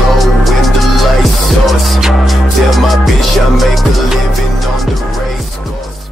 when the lights. Tell my bitch I make a living on the race course.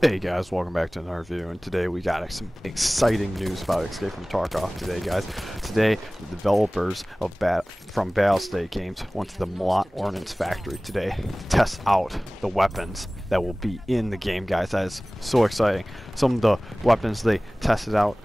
Hey guys, welcome back to another video, and today we got some exciting news about Escape from Tarkov today, guys. Today, the developers of Bat from Battlestate Games went to the Molot Ordnance Factory today to test out the weapons that will be in the game, guys. That is so exciting. Some of the weapons they tested out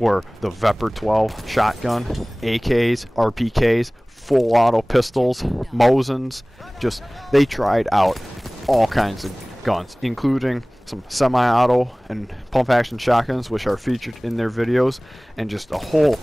were the Vepr 12 shotgun, AKs, RPKs, full auto pistols, Mosins. Just, they tried out all kinds of guns, including some semi-auto and pump-action shotguns, which are featured in their videos, and just a whole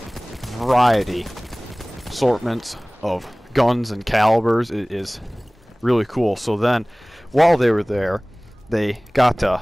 variety assortments of guns and calibers. It is really cool. So then, while they were there, they got to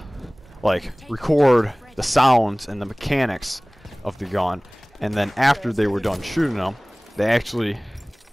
like record the sounds and the mechanics of the gun, and then after they were done shooting them, they actually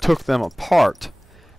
took them apart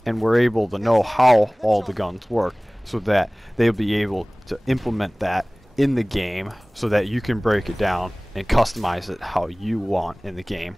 and were able to know how all the guns work so that they'll be able to implement that in the game so that you can break it down and customize it how you want in the game.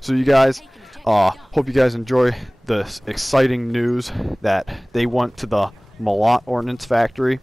So you guys, uh, hope you guys enjoy this exciting news that they went to the Molot Ordnance Factory,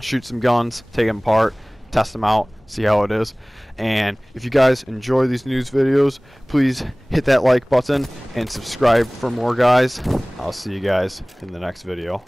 shoot some guns, take them apart, test them out, see how it is. And if you guys enjoy these news videos, please hit that like button and subscribe for more guys. I'll see you guys in the next video.